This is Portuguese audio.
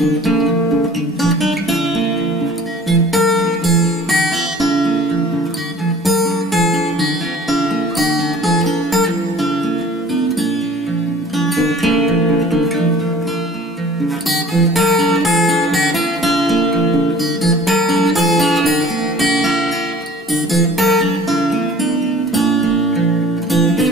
Música